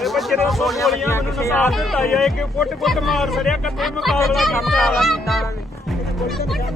ਇਹ ਬੱਚੇ ਨੇ ਸੋ ਗੋਲੀਆਂ ਮੈਨੂੰ ਨਸਾਲ ਦਿੱਤਾ ਜਾਏ ਕਿ ਕੁੱਟ ਕੁੱਟ ਮਾਰ ਸੜਿਆ ਕੱਤੇ ਮੁਕਾਬਲਾ ਕੀਤਾ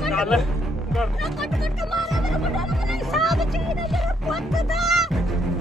ਚੱਲ ਕੱਟ ਕੱਟ ਮਾਰਿਆ ਮੇਰੇ ਮੁੰਡੇ ਨੂੰ ਮੈਨੂੰ ਹਿਸਾਬ ਚਾਹੀਦਾ ਮੇਰੇ ਪੁੱਤ ਦਾ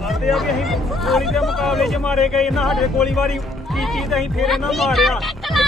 ਆਂਦੇ ਆ ਵੀ ਅਸੀਂ ਗੋਲੀ ਦੇ ਮੁਕਾਬਲੇ 'ਚ ਮਾਰੇ ਗਏ ਇਹਨਾਂ ਸਾਡੇ ਗੋਲੀਬਾਰੀ ਕੀਤੀ ਤੇ ਅਸੀਂ ਫੇਰ ਇਹਨਾਂ ਮਾਰਿਆ।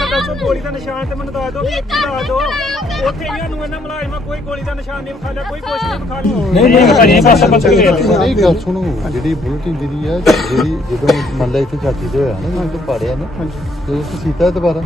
ਤੇ ਮੈਂ ਦੱਸੋ ਗੋਲੀ ਦਾ ਨਿਸ਼ਾਨ ਤੇ ਮੈਨੂੰ ਦੱਸ ਦਿਓ ਵੀ ਦੱਸ ਦਿਓ ਉੱਥੇ ਇਹਨਾਂ ਨੂੰ ਇਹਨਾਂ ਮੁਲਾਜ਼ਮਾਂ ਕੋਈ ਗੋਲੀ ਦਾ ਨਿਸ਼ਾਨ ਨਹੀਂ ਵਿਖਾ ਲਿਆ ਕੋਈ ਕੁਛ ਨਹੀਂ ਵਿਖਾ ਲਿਆ ਨਹੀਂ ਨਹੀਂ ਭਾਜੀ ਬਸ ਬਸ ਨਹੀਂ ਗੱਲ ਸੁਣੋ ਜਿਹੜੀ ਬੁਲਟਿਨ ਜਿਹੜੀ ਆ ਜਿਹੜੀ ਜਦੋਂ ਮੰਨ ਲਾ ਇੱਥੇ ਚਾਚੀ ਦੇ ਹੋਇਆ ਨਾ ਜਦੋਂ ਪਾੜਿਆ ਨਾ ਜਦੋਂ ਤੁਸੀਂ ਸੀਤਾ ਦੁਬਾਰਾ।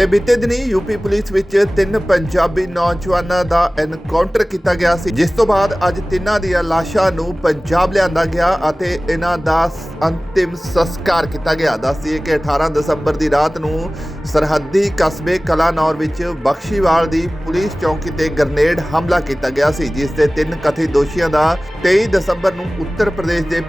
ਤੇ ਬੀਤੇ ਦਿਨੀ ਯੂਪੀ ਪੁਲਿਸ ਵਿੱਚ ਤਿੰਨ ਪੰਜਾਬੀ ਨੌਜਵਾਨਾਂ ਦਾ ਐਨਕਾਊਂਟਰ ਕੀਤਾ ਗਿਆ ਸੀ, ਜਿਸ ਤੋਂ ਬਾਅਦ ਅੱਜ ਤਿੰਨਾਂ ਦੀਆਂ ਲਾਸ਼ਾਂ ਨੂੰ ਪੰਜਾਬ ਲਿਆਂਦਾ ਗਿਆ ਅਤੇ ਇਹਨਾਂ ਦਾ ਅੰਤਿਮ ਸੰਸਕਾਰ ਕੀਤਾ ਗਿਆ। ਦੱਸੀਏ ਕਿ 18 ਦਸੰਬਰ ਦੀ ਰਾਤ ਨੂੰ ਸਰਹੱਦੀ ਕਸਬੇ ਕਲਾਨੌਰ ਵਿੱਚ ਬਖਸ਼ੀਵਾਲ ਦੀ ਪੁਲਿਸ ਚੌਕੀ ਤੇ ਗ੍ਰਨੇਡ ਹਮਲਾ ਕੀਤਾ ਗਿਆ ਸੀ, ਜਿਸ ਦੇ ਤਿੰਨ ਕਥਿਤ ਦੋਸ਼ੀਆਂ ਦਾ 23 ਦਸੰਬਰ ਨੂੰ ਉੱਤਰ ਪ੍ਰਦੇਸ਼ ਦੇ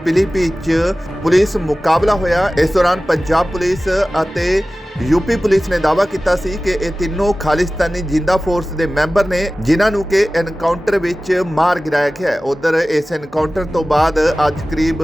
ਪਿਲੀਭੀਤ 'ਚ ਪੁਲਿਸ ਮੁਕਾਬਲਾ ਹੋਇਆ। ਇਸ ਦੌਰਾਨ ਪੰਜਾਬ ਪੁਲਿਸ ਅਤੇ ਯੂਪੀ ਪੁਲਿਸ ਨੇ ਦਾਅਵਾ ਕੀਤਾ ਸੀ ਕਿ ਇਹ ਤਿੰਨੋਂ ਖਾਲਿਸਤਾਨੀ ਜਿੰਦਾ ਫੋਰਸ ਦੇ ਮੈਂਬਰ ਨੇ, ਜਿਨ੍ਹਾਂ ਨੂੰ ਕਿ ਐਨਕਾਊਂਟਰ ਵਿੱਚ ਮਾਰ ਗਿਰਾਇਆ ਗਿਆ ਉਧਰ ਇਸ ਐਨਕਾਊਂਟਰ ਤੋਂ ਬਾਅਦ ਅੱਜ ਕਰੀਬ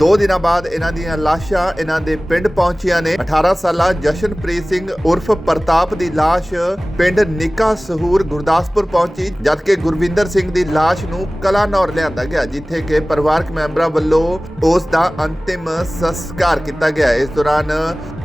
2 ਦਿਨਾਂ ਬਾਅਦ ਇਹਨਾਂ ਦੀਆਂ ਲਾਸ਼ਾਂ ਇਹਨਾਂ ਦੇ ਪਿੰਡ ਪਹੁੰਚੀਆਂ ਨੇ। 18 ਸਾਲਾ ਜਸ਼ਨਪ੍ਰੀਤ ਸਿੰਘ ਉਰਫ ਪ੍ਰਤਾਪ ਦੀ ਲਾਸ਼ ਪਿੰਡ ਨਿੱਕਾ ਸਹੂਰ ਗੁਰਦਾਸਪੁਰ ਪਹੁੰਚੀ, ਜਦਕਿ ਗੁਰਵਿੰਦਰ ਸਿੰਘ ਦੀ ਲਾਸ਼ ਨੂੰ ਕਲਾਨੌਰ ਲਿਆਂਦਾ ਗਿਆ, ਜਿੱਥੇ ਕਿ ਪਰਿਵਾਰਕ ਮੈਂਬਰਾਂ ਵੱਲੋਂ ਉਸ ਦਾ ਅੰਤਿਮ ਸੰਸਕਾਰ ਕੀਤਾ ਗਿਆ। ਇਸ ਦੌਰਾਨ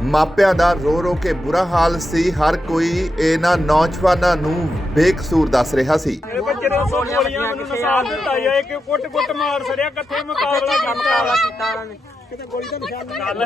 ਮਾਪਿਆਂ ਦਾ ਰੋ ਰੋ ਕੇ ਬੁਰਾ ਹਾਲ ਸੀ। ਹਰ ਕੋਈ ਇਹਨਾਂ ਨੌਜਵਾਨਾਂ ਨੂੰ ਬੇਕਸੂਰ ਦੱਸ ਰਿਹਾ ਸੀ। ਇਹ ਬੱਚੇ ਨੇ ਸੋ ਗੋਲੀਆਂ ਮੈਨੂੰ ਨਸਾਲ ਦਿੱਤਾ ਜਾਏ ਕਿ ਕੁੱਟ ਕੁੱਟ ਮਾਰ ਸੜਿਆ? ਕੱਥੇ ਮੁਕਾਬਲਾ ਕੀਤਾ ਕਿਤੇ ਗੋਲੀ ਦਾ ਨਿਸ਼ਾਨ ਨਹੀਂ ਚੱਲ।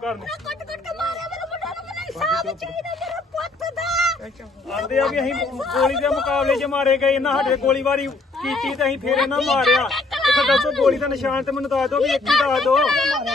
ਕਰ ਕੱਟ ਕੱਟ ਮਾਰਿਆ ਮੇਰੇ ਮੁੰਡੇ ਨੂੰ ਮੈਨੂੰ ਹਿਸਾਬ ਚਾਹੀਦਾ ਮੇਰੇ ਪੁੱਤ ਦਾ। ਆਂਦੇ ਆ ਵੀ ਅਸੀਂ ਗੋਲੀ ਦੇ ਮੁਕਾਬਲੇ 'ਚ ਮਾਰੇ ਗਏ ਇਹਨਾਂ ਸਾਡੇ ਗੋਲੀਬਾਰੀ ਕੀਤੀ ਤੇ ਅਸੀਂ ਫੇਰ ਇਹਨਾਂ ਮਾਰਿਆ। ਇੱਥੇ ਦੱਸੋ ਗੋਲੀ ਦਾ ਨਿਸ਼ਾਨ ਤੇ ਮੈਨੂੰ ਦੱਸ ਦਿਓ ਵੀ ਇੱਕ ਹੀ ਦੱਸ ਦਿਓ।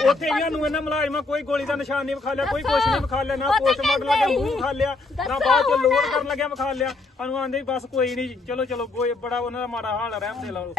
ਉੱਥੇ ਇਹਨਾਂ ਨੂੰ ਇਹਨਾਂ ਮੁਲਾਜ਼ਮਾਂ ਕੋਈ ਗੋਲੀ ਦਾ ਨਿਸ਼ਾਨ ਨਹੀਂ ਵਿਖਾ ਲਿਆ ਕੋਈ ਕੁਛ ਨਹੀਂ ਵਿਖਾ ਲਿਆ ਨਾ ਪੋਸਟਮਾਰਟਮ ਲੱਗਿਆ ਮੂੰਹ ਵਿਖਾ ਲਿਆ ਨਾ ਬਾਅਦ ਚ ਲੋਡ ਕਰਨ ਲੱਗਿਆ ਵਿਖਾ ਲਿਆ। ਸਾਨੂੰ ਆਂਦੇ ਬਸ ਕੋਈ ਨਹੀਂ ਚਲੋ ਚਲੋ ਕੋਈ ਬੜਾ ਉਹਨਾਂ ਦਾ ਮਾੜਾ ਹਾਲ ਰਹਿਮ ਦੇ ਲਾਓ।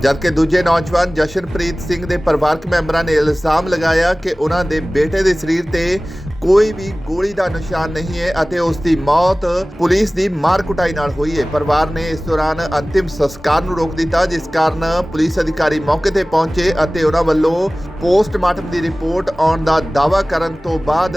ਜਦਕਿ ਦੂਜੇ ਨੌਜਵਾਨ ਜਸ਼ਨਪ੍ਰੀਤ ਸਿੰਘ ਦੇ ਪਰਿਵਾਰਕ ਮੈਂਬਰਾਂ ਨੇ ਇਲਜ਼ਾਮ ਲਗਾਇਆ ਕਿ ਉਹਨਾਂ ਦੇ ਬੇਟੇ ਦੇ ਸਰੀਰ ਤੇ ਕੋਈ ਵੀ ਗੋਲੀ ਦਾ ਨਿਸ਼ਾਨ ਨਹੀਂ ਹੈ ਅਤੇ ਉਸ ਦੀ ਮੌਤ ਪੁਲਿਸ ਦੀ ਮਾਰ ਕੁਟਾਈ ਨਾਲ ਹੋਈ ਹੈ। ਪਰਿਵਾਰ ਨੇ ਇਸ ਦੌਰਾਨ ਅੰਤਿਮ ਸੰਸਕਾਰ ਨੂੰ ਰੋਕ ਦਿੱਤਾ, ਜਿਸ ਕਾਰਨ ਪੁਲਿਸ ਅਧਿਕਾਰੀ ਮੌਕੇ ਤੇ ਪਹੁੰਚੇ ਅਤੇ ਉਹਨਾਂ ਵੱਲੋਂ ਪੋਸਟਮਾਰਟਮ ਦੀ ਰਿਪੋਰਟ ਆਉਣ ਦਾ ਦਾਅਵਾ ਕਰਨ ਤੋਂ ਬਾਅਦ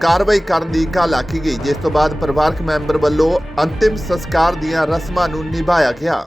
ਕਾਰਵਾਈ ਕਰਨ ਦੀ ਗੱਲ ਆਖੀ ਗਈ, ਜਿਸ ਤੋਂ ਬਾਅਦ ਪਰਿਵਾਰਕ ਮੈਂਬਰ ਵੱਲੋਂ ਅੰਤਿਮ ਸੰਸਕਾਰ ਦੀਆਂ ਰਸਮਾਂ ਨੂੰ ਨਿਭਾਇਆ ਗਿਆ।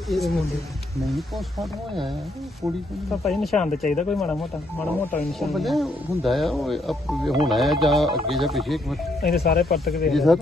ਨਹੀਂ ਪੋਸਟਮਾਰਟਮ ਹੋਇਆ ਹੈ। ਕੁੜੀ ਤਾਂ ਭਾਈ ਨਿਸ਼ਾਨ ਤੇ ਚਾਹੀਦਾ ਕੋਈ ਮਾੜਾ ਮੋਟਾ ਮਾੜਾ ਮੋਟਾ ਨਿਸ਼ਾਨ ਬੰਦੇ ਹੁੰਦਾ ਆ ਉਹ ਅਪ- ਹੋਣਾ ਹੈ ਜਾਂ ਅੱਗੇ ਜਾਂ ਪਿੱਛੇ ਇੱਕ ਮਿੰਟ ਇਹਦੇ ਸਾਰੇ ਪਰਤਕ ਦੇ ਜੀ ਸਰ।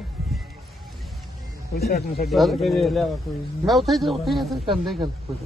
ਕੋਈ ਸਾਈਡ ਨੂੰ ਸਰ, ਸਾਡੀ ਵੇਖ ਲਿਆ ਕੋਈ ਮੈਂ ਉੱਥੇ ਹੀ- ਉੱਥੇ ਹੀ ਇੱਥੇ ਕਰਦੇ ਗੱਲ ਕੋਈ।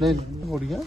ਨਹੀਂ ਹੋੜੀਆਂ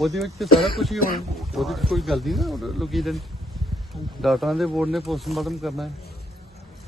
ਉਹਦੇ ਵਿੱਚ ਤੇ ਸਾਰਾ ਕੁਝ ਹੀ ਹੋਣਾ। ਉਹਦੇ ਵਿੱਚ ਕੋਈ ਗੱਲ ਨਹੀਂ ਨਾ ਉਹ ਲੋਕੀ ਦੇ ਡਾਕਟਰਾਂ ਦੇ ਬੋਰਡ ਨੇ ਪੋਸਟਮਾਰਟਮ ਕਰਨਾ ਹੈ।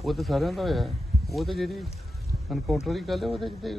ਉਹ ਤੇ ਸਾਰਿਆਂ ਦਾ ਹੋਇਆ ਹੈ। ਉਹ ਤੇ ਜਿਹੜੀ ਅਨਕਾਊਂਟਰ ਦੀ ਗੱਲ ਹੈ ਉਹਦੇ ਚ ਤੇ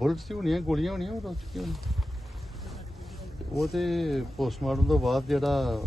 ਬੁਲਟਸ ਹੀ ਹੋਣੀਆਂ ਗੋਲੀਆਂ ਹੋਣੀਆਂ ਉਹ ਰੋਚ ਕੀ ਉਹ ਤੇ ਪੋਸਟਮਾਰਟਮ ਤੋਂ ਬਾਅਦ ਜਿਹੜਾ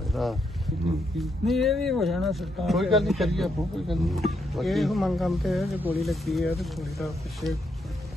ਇਹਦਾ ਨਹੀਂ ਇਹ ਵੀ ਹੋ ਜਾਣਾ ਸਰਕਾਰ ਕੋਈ ਗੱਲ ਨਹੀਂ ਕਰੀਏ ਆਪਾਂ ਕੋਈ ਗੱਲ ਨਹੀਂ। ਇਹ ਮੰਗ ਤੇ ਹੈ ਜੇ ਗੋਲੀ ਲੱਗੀ ਹੈ ਤੇ ਗੋਲੀ ਦਾ ਪਿੱਛੇ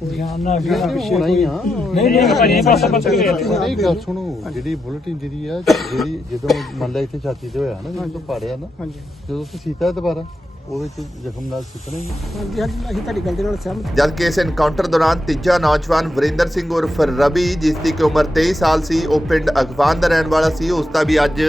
ਧਿਆਨ ਇਹ ਤੇ ਹੋਣਾ ਹੀ ਆ। ਨਹੀਂ ਨਹੀਂ ਭਾਜੀ ਬਸ ਬਸ ਨਹੀਂ ਗੱਲ ਸੁਣੋ ਜਿਹੜੀ ਬੁਲਟਿਨ ਜਿਹੜੀ ਆ ਜਿਹੜੀ ਜਦੋਂ ਮੰਨ ਲਾ ਇੱਥੇ ਛਾਤੀ ਤੇ ਹੋਇਆ ਨਾ ਜਦੋਂ ਪਾੜਿਆ ਨਾ ਜਦੋਂ ਤੁਸੀਂ ਸੀਤਾ ਦੁਬਾਰਾ ਉਹਦੇ ਚ ਜ਼ਖਮ ਨਾਲ ਸਿੱਟਣਾ ਹੀ ਆ। ਹਾਂਜੀ ਹਾਂਜੀ ਅਸੀਂ ਤੁਹਾਡੀ ਗੱਲ ਦੇ ਨਾਲ ਸਹਿਮਤ ਜਦਕਿ ਇਸ ਐਨਕਾਊਂਟਰ ਦੌਰਾਨ ਤੀਜਾ ਨੌਜਵਾਨ ਵਰਿੰਦਰ ਸਿੰਘ ਉਰਫ ਰਵੀ ਜਿਸ ਦੀ ਕਿ ਉਮਰ 23 ਸਾਲ ਸੀ ਉਹ ਪਿੰਡ ਅਗਵਾਨ ਦਾ ਰਹਿਣ ਵਾਲਾ ਸੀ ਉਸ ਦਾ ਵੀ ਅੱਜ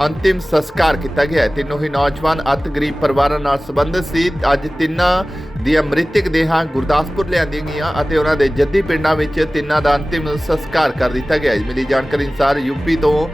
ਅੰਤਿਮ ਸੰਸਕਾਰ ਕੀਤਾ ਗਿਆ। ਤਿੰਨੋਂ ਹੀ ਨੌਜਵਾਨ ਅਤ ਗਰੀਬ ਪਰਿਵਾਰਾਂ ਨਾਲ ਸੰਬੰਧਿਤ ਸੀ ਅੱਜ ਤਿੰਨਾਂ ਦੀਆਂ ਮ੍ਰਿਤਕ ਦੇਹਾਂ ਗੁਰਦਾਸਪੁਰ ਲਿਆਂਦੀਆਂ ਗਈਆਂ ਅਤੇ ਉਹਨਾਂ ਦੇ ਜੱਦੀ ਪਿੰਡਾਂ ਵਿੱਚ ਤਿੰਨਾਂ ਦਾ ਅੰਤਿਮ ਸੰਸਕਾਰ ਕਰ ਦਿੱਤਾ ਗਿਆ ਹੈ। ਮਿਲੀ ਜਾਣਕਾਰੀ ਅਨੁਸਾਰ ਯੂਪੀ ਤੋਂ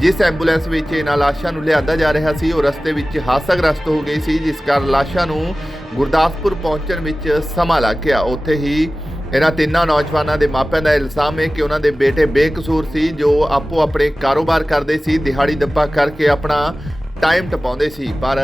ਜਿਸ ਐਂਬੂਲੈਂਸ ਵਿੱਚ ਇਹਨਾਂ ਲਾਸ਼ਾਂ ਨੂੰ ਲਿਆਂਦਾ ਜਾ ਰਿਹਾ ਸੀ, ਉਹ ਰਸਤੇ ਵਿੱਚ ਹਾਦਸਾਗ੍ਰਸਤ ਹੋ ਗਈ ਸੀ, ਜਿਸ ਕਾਰਨ ਲਾਸ਼ਾਂ ਨੂੰ ਗੁਰਦਾਸਪੁਰ ਪਹੁੰਚਣ ਵਿੱਚ ਸਮਾਂ ਲੱਗ ਗਿਆ। ਉੱਥੇ ਹੀ ਇਹਨਾਂ ਤਿੰਨਾਂ ਨੌਜਵਾਨਾਂ ਦੇ ਮਾਪਿਆਂ ਦਾ ਇਲਜ਼ਾਮ ਹੈ ਕਿ ਉਹਨਾਂ ਦੇ ਬੇਟੇ ਬੇਕਸੂਰ ਸੀ, ਜੋ ਆਪੋ ਆਪਣੇ ਕਾਰੋਬਾਰ ਕਰਦੇ ਸੀ ਦਿਹਾੜੀ ਦੱਪਾ ਕਰਕੇ ਆਪਣਾ ਟਾਈਮ ਟਪਾਉਂਦੇ ਸੀ। ਪਰ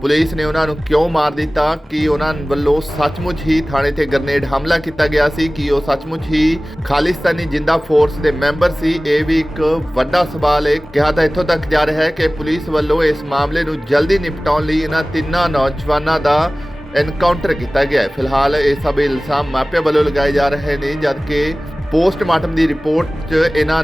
ਪੁਲਿਸ ਨੇ ਉਹਨਾਂ ਨੂੰ ਕਿਉਂ ਮਾਰ ਦਿੱਤਾ? ਕਿ ਉਹਨਾਂ ਵੱਲੋਂ ਸੱਚਮੁੱਚ ਹੀ ਥਾਣੇ ਤੇ ਗ੍ਰਨੇਡ ਹਮਲਾ ਕੀਤਾ ਗਿਆ ਸੀ? ਕਿ ਉਹ ਸੱਚਮੁੱਚ ਹੀ ਖਾਲਿਸਤਾਨੀ ਜਿੰਦਾ ਫੋਰਸ ਦੇ ਮੈਂਬਰ ਸੀ? ਇਹ ਵੀ ਇੱਕ ਵੱਡਾ ਸਵਾਲ ਹੈ। ਕਿਹਾ ਤਾਂ ਇੱਥੋਂ ਤੱਕ ਜਾ ਰਿਹਾ ਹੈ ਕਿ ਪੁਲਿਸ ਵੱਲੋਂ ਇਸ ਮਾਮਲੇ ਨੂੰ ਜਲਦੀ ਨਿਪਟਾਉਣ ਲਈ ਇਹਨਾਂ ਤਿੰਨਾਂ ਨੌਜਵਾਨਾਂ ਦਾ ਐਨਕਾਊਂਟਰ ਕੀਤਾ ਗਿਆ ਹੈ। ਫਿਲਹਾਲ ਇਹ ਸਭ ਇਲਜ਼ਾਮ ਮਾਪਿਆਂ ਵੱਲੋਂ ਲਗਾਏ ਜਾ ਰਹੇ ਨੇ, ਜਦਕਿ ਪੋਸਟਮਾਰਟਮ ਦੀ ਰਿਪੋਰਟ 'ਚ ਇਹਨਾਂ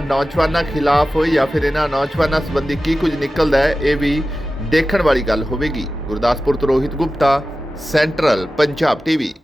ਨੌਜਵਾਨਾਂ ਖਿਲਾਫ ਜਾਂ ਫਿਰ ਇਹਨਾਂ ਨੌਜਵਾਨਾਂ ਸੰਬੰਧੀ ਕੀ ਕੁਝ ਨਿਕਲਦਾ ਹੈ, ਇਹ ਵੀ ਦੇਖਣ ਵਾਲੀ ਗੱਲ ਹੋਵੇਗੀ। ਗੁਰਦਾਸਪੁਰ ਤੋਂ ਰੋਹਿਤ ਗੁਪਤਾ ਸੈਂਟਰਲ ਪੰਜਾਬ ਟੀਵੀ।